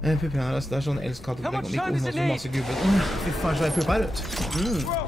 Eh, Puppene hennes, det er sånn elsk-hat How Ikke hun har så masse gubber. Åh, Fy faen, så er puppa her ut. Mm. Bro,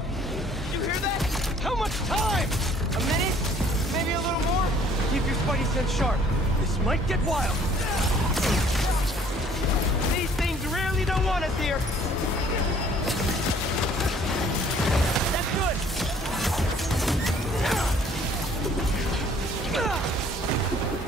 you hear that? How much time? A minute? Maybe a little more? Keep your spidey sense sharp. This might get wild. These things really don't want us here. That's good.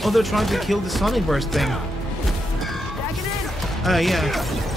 Oh, they're trying to kill the Sonic Burst thing. In. Uh, yeah.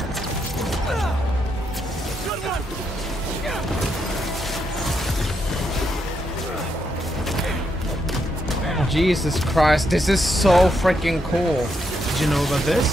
Jesus Christ, this is so freaking cool. Did you know about this?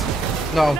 No.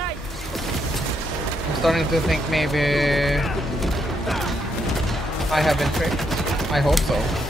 I'm starting to think maybe I have been tricked. I hope so.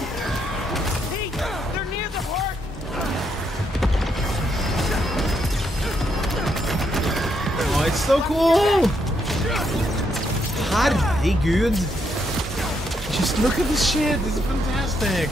It's so cool! Herregud! Just look at this shit, this is fantastic!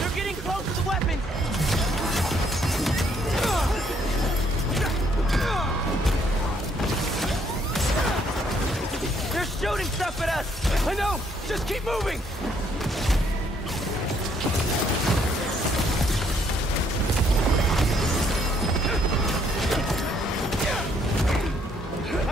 They're getting close to the weapons. They're shooting stuff at us. I know! Just keep moving!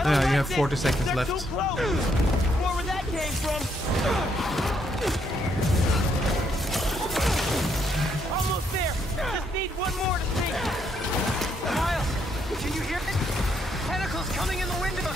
Yeah, you have 40 seconds They're left. too close. Where that came from. Almost there. Just need one more to see. Miles, do you hear it? Tentacles coming in the window.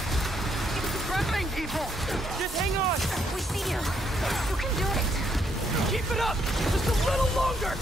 Grabbing people. Just hang on. We see you. You can do it. Keep it up! Just a little longer!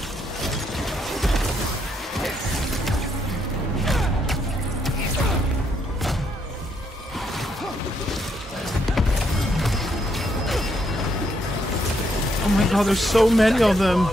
Oh there's so many of them!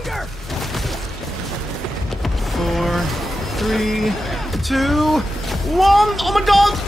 Four, three, two, one! Oh my god!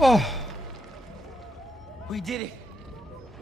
Oh, We did it.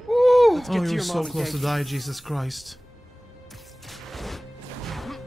woo. Let's Oh, get to you're so mom and close to die, Jesus Christ.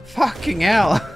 Fucking hell.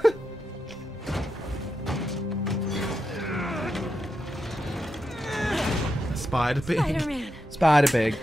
Spider pig. Spider-Man, Spider Pig.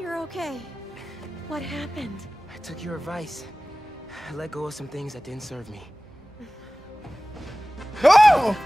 you're okay. What happened? I took your advice. I let go of some things that didn't serve me. Oh!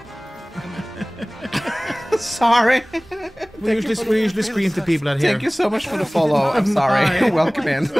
Sorry. We usually, we usually scream to people out here. Thank you so much for the follow. I'm sorry. Welcome in.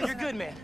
You're good, man.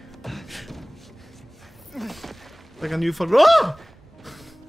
Like a new follow. Oh!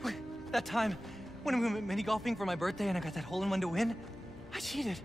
Ah! That time when we went mini golfing for my birthday and I got that hole in one to win, I cheated.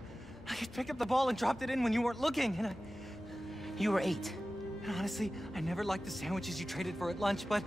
I could pick up the ball and dropped it in when you weren't looking, and I. You were eight. And honestly, I never liked the sandwiches you traded for at lunch, but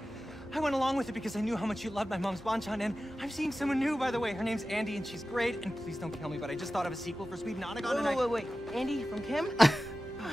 I went along with it because I knew how much you loved my mom's banchan, and I'm seeing someone new, by the way. Her name's Andy, and she's great. And please don't kill me, but I just thought of a sequel for Sweet Nonagon, Wait, I. wait, wait, wait. Andy from Kim? oh,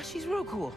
she's real cool.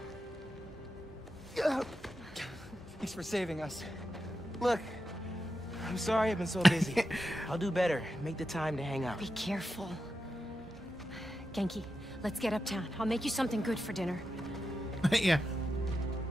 Thanks for saving us. Look, I'm sorry I've been so busy. I'll do better. Make the time to hang out. Be careful. Ganke, let's get uptown. I'll make you something good for dinner. yeah.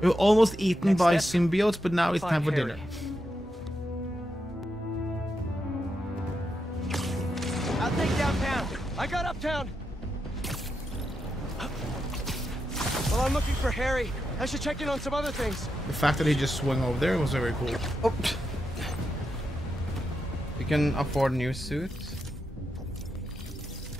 We were almost eaten Next by step. symbiotes, but now it's time for Harry. dinner. I'll take downtown. I got uptown. Well, I'm looking for Harry. I should check in on some other things. The fact that he just swung over there was very cool. Oh. Can afford new suit.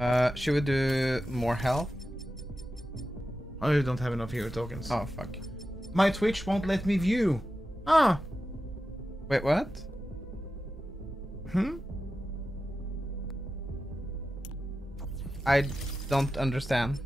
Uh, should we do more health? Oh, you don't have enough hero tokens. Oh, fuck. My Twitch won't let me view. Ah. Wait, what? Hmm? I don't understand.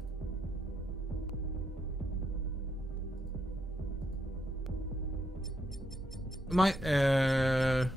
My, uh...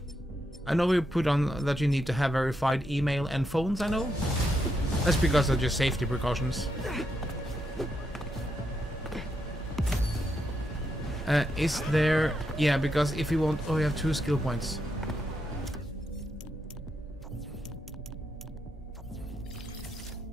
I know we put on that you need to have verified email and phones, I know. That's because of just safety precautions. Uh, is there... Yeah, because if you want... Oh, you have two skill points.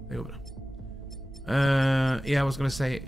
Det går bra. Uh, yeah, I was gonna say...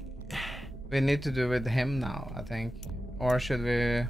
We need to do with him now, I think. Or should we...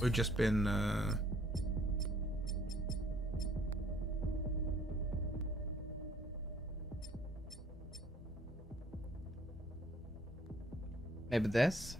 We've just been... Uh, Maybe this?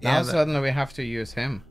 Yeah, now that- suddenly we have to use him.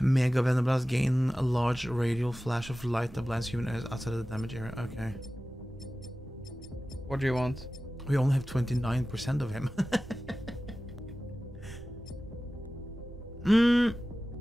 Mega Venom Blast gain a large radial flash of light that blinds human ears outside of the damage area. Okay. What do you want? We only have 29% of him. mm,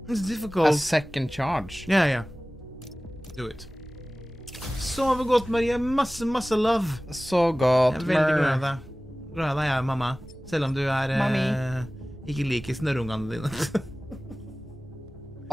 it's difficult. A second charge. Yeah, yeah. Do it. Sove godt, Maria. Masse, masse love. Så godt, Jeg veldig glad i Mer. deg. Glad i deg, jeg, mamma. Selv om du er eh, ikke liker snørrungene dine.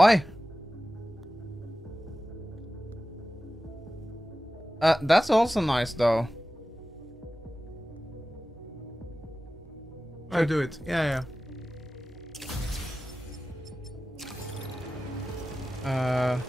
Oi! Uh, that's also nice, though. oh, do it. Yeah, yeah. Uh.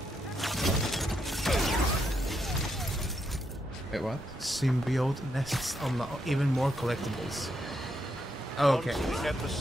Wait, what? Symbiote nests on the, even more collectibles. Oh, okay.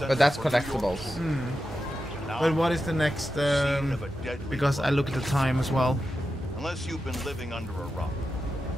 But that's collectibles. Hmm. But what is the next? Um, because I look at the time as well. Unless you've been living under a rock,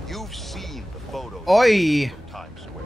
you've seen the photos Oi! of Times Square,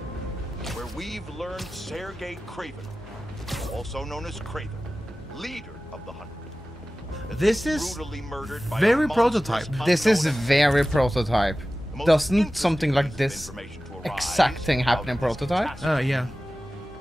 where we've learned Sergei Kraven, also known as Kraven, leader of the Hundred, This is brutally murdered by a very prototype. This is very prototype. Doesn't something like this exact thing happen in prototype? Oh, yeah.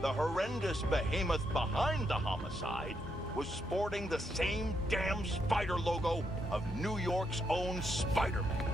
The horrendous behemoth behind the homicide was sporting the same damn spider logo of New York's own Spider-Man.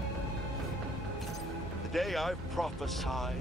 The day I've prophesied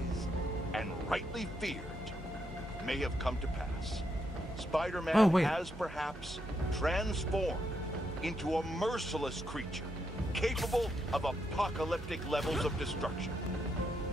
and rightly feared may have come to pass. Spider-Man Oh, has perhaps transformed into a merciless creature capable of apocalyptic levels of destruction.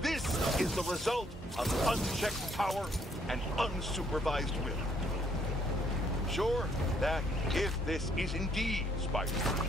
This is the result of unchecked power and unsupervised will. Sure that if this is indeed Spider-Man,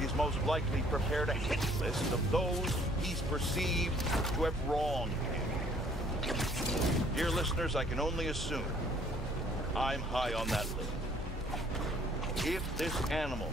he's most likely prepared a hit list of those he's perceived to have wronged him. Dear listeners, I can only assume I'm high on that list. If this animal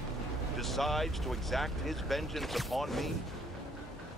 decides to exact his vengeance upon me,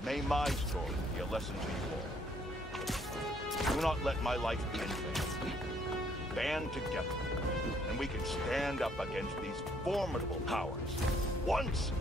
may my story be a lesson to you all. Do not let my life be in vain. Band together, and we can stand up against these formidable powers once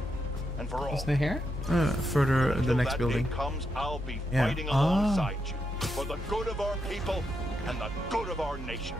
and for all. Wasn't it here? Uh, further the Until next that building. day comes, I'll be Yeah. fighting Ah. alongside you for the good of our people and the good of our nation.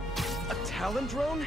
A Talon drone?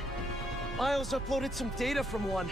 Miles uploaded some data from one.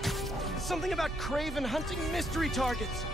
Something about Kraven hunting mystery targets.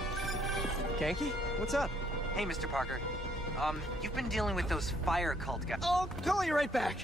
Ganke, what's up? Hey, Mr. Parker. Um, you've been dealing with those fire cult guys. I'll call you right back.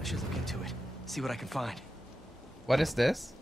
I should look into it. See what I can find. What is this?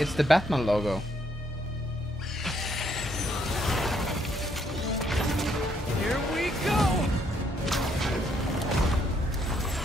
It's the Batman logo. Here we go!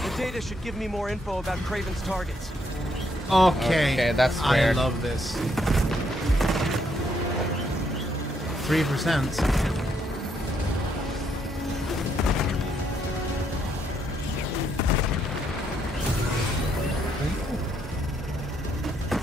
The data should give me more info about Kraven's targets. Okay. Okay, that's I love this. Three percent.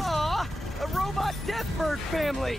Aw, a robot Deathbird family!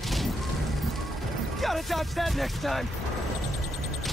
Gotta dodge that next time.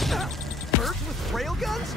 Ah, Birds with railguns?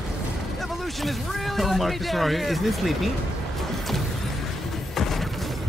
Evolution is really Oh, me Marcus, down sorry. Isn't he sleepy?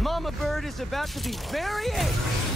Mama Bird is about to be very angry.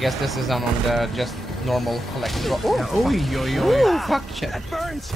Guess this is among the just normal collectible. Oh, Ja, oi, oi, oi. Ooh, fuck shit. That burns.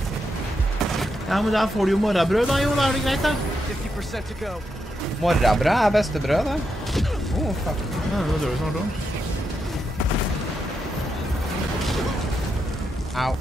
Ja, men da får du jo morrabrød, da, jo. Da er det greit, da. 50% to go. Morrabrød er beste brød, det. Oh, fuck. Ja, da dør du snart òg. Au.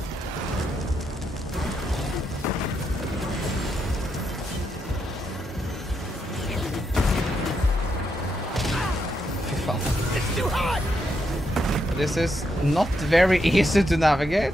This is not very easy to navigate.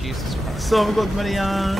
Jesus Christ. Sov godt, Maria.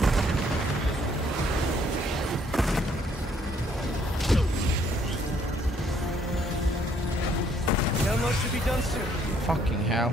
Download should be done soon. Fucking hell.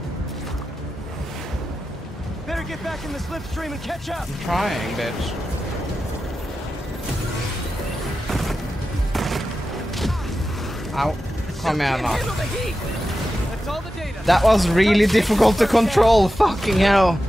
Better get back in the slipstream and catch up. I'm trying, bitch. Data. That was really difficult to control. Fucking hell.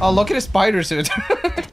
Oh, look at the spider suit.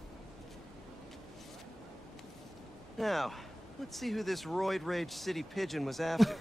Now, let's see who this roid rage city pigeon was after.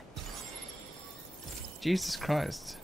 Jesus Christ.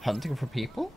Hunting for people?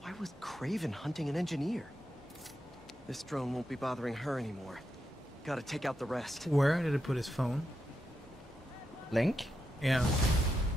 Why was Kraven hunting an engineer? This drone won't be bothering her anymore. Gotta take out the rest. Where did he put his phone? Link? Yeah.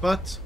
But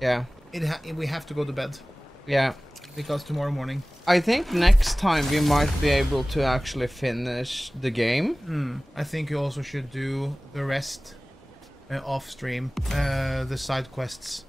Yeah. it ha we have to go to bed Yeah. because tomorrow morning. I think next time we might be able to actually finish the game. Hmm. I think you also should do the rest uh, off stream, uh, the side quests,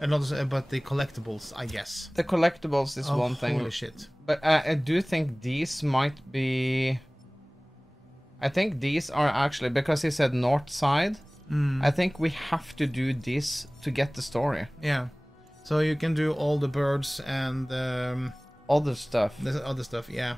and not uh, but the collectibles, I guess. The collectibles is Oh, one thing. holy shit. But uh, I do think these might be. I think these are actually because he said north side. Mm. I think we have to do this to get the story. Yeah. So you can do all the birds and um, Other stuff. the other stuff. Yeah.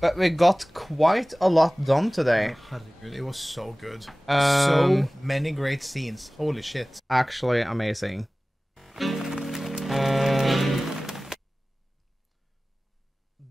But we got quite a lot done today. Herregud, it was so good. Um, so many great scenes. Holy shit. Actually amazing. Um,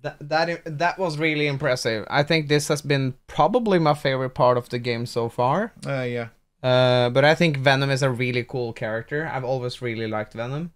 that that that was really impressive. I think this has been probably my favorite part of the game so far. Uh, yeah. Uh, but I think Venom is a really cool character. I've always really liked Venom.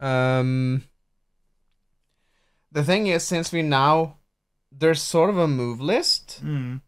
Um, the thing is, since we now there's sort of a move list, Mm.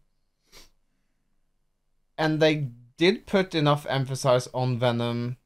and they did put enough emphasis on Venom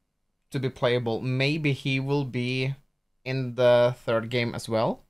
to be playable. Maybe he will be in the third game as well.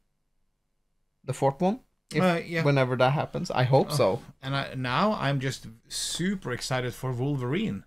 The fourth one, if, Uh, yeah. whenever that happens. I hope so. Oh, And I, now I'm just super excited for Wolverine.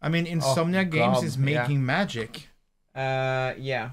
I mean, Insomniac Games God, is yeah. making magic. Uh, yeah.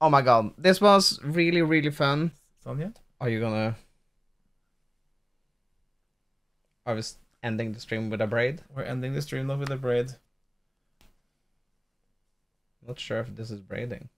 Oh my god, this was really really fun. Sonia? Are you gonna? I was ending the stream with a braid. We're ending the stream with a braid. Not sure if this is braiding.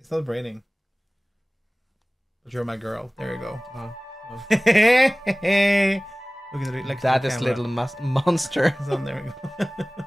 It's not braiding. You're my girl. There you go. Oh. Look at. Like the is little monster. So there we go.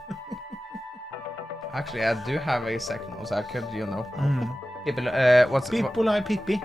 Actually, I do have a second one, so I could, you know. Mm. Pippi, uh, what's Pippola Pippi.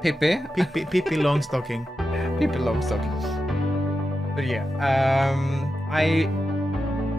Pippi? Pippi, Pippi Longstocking. Pippi Longstocking. But yeah, um, I.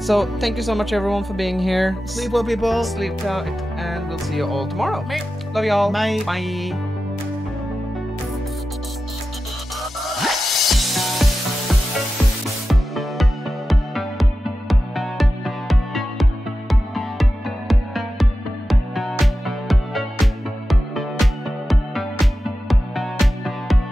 So thank you so much everyone for being here. Sleep well, people. Sleep tight, and we'll see you all tomorrow. Bye. Love y'all. Bye. Bye.